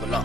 Hold up.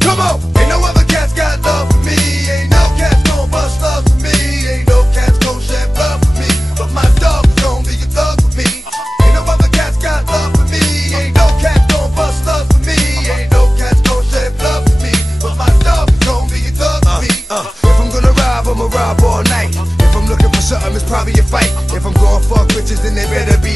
Come on, ain't no other cats got love for me. Ain't no cats gon' bust love for me. Ain't no cats gon' shed blood for me. But my dog is gon' be a thug for me. Ain't no other cats got love for me. Ain't no cats gon' bust love for me. Ain't no cats gon' shed blood for me. But my dog is gon' be a thug for me. Uh, if I'm gonna rob, I'ma rob all night. Looking for something, it's probably a fight. If I'm going fuck bitches, then they better be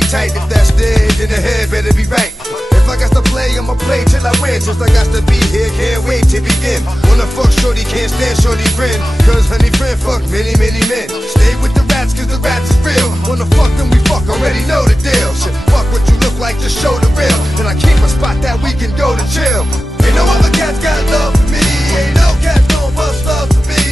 tight. If that's dead, then the head better be right. If I got to play, I'ma play till I win. Since I got to be here, can't wait to begin. Wanna fuck shorty, can't stand shorty friend. Cause honey friend fuck many, many men. Stay with the rats, cause the rats is real. Wanna fuck them, we fuck, already know the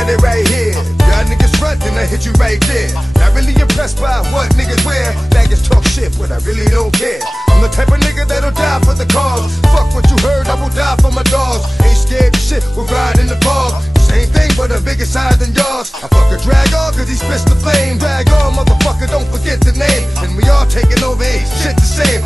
got it right here. Y'all niggas front, then I hit you right there. Not really impressed by what niggas wear. Niggas talk shit, but I really don't care. I'm the type of nigga that'll die for the cause. Fuck what you heard, I will die for my dogs. Ain't scared of shit, we'll ride in the fog. Same thing, but a bigger size than yours. I fuck a Drag-On cause he spits the flame. Drag on, motherfucker, don't forget the name. And we all taking over, ain't shit the same.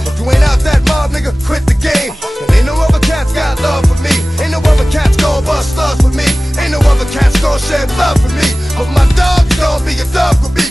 gon' shed blood for me. But my dog, you gon' be a thug for me.